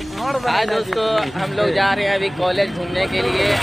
हाय दोस्तों, हम लोग जा रहे हैं अभी कॉलेज घूमने के लिए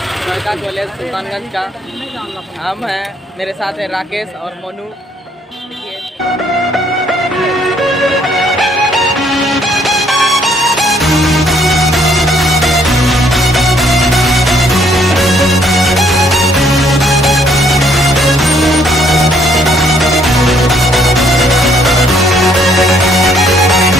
कॉलेज, सुल्तानगंज का। हम हैं, मेरे साथ है राकेश और मोनू।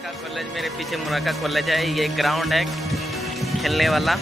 मुरारका कॉलेज, मेरे पीछे मुराका कॉलेज है, ये ग्राउंड है, खेलने वाला।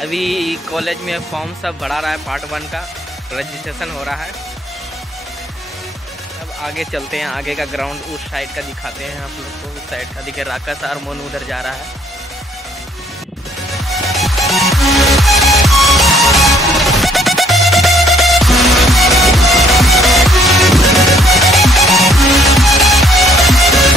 अभी कॉलेज में फॉर्म सब भरा रहा है पार्ट वन का रजिस्ट्रेशन हो रहा है। अब आगे चलते हैं, आगे का ग्राउंड उस साइड का दिखाते हैं, आप लोग को उस साइड का दिखे राकेश और मोन उधर जा रहा है।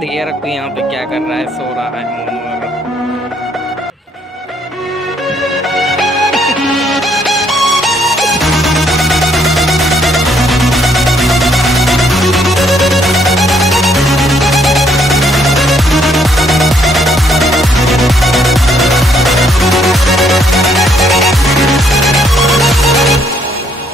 देखिए रखो यहाँ पे क्या कर रहा है सो रहा है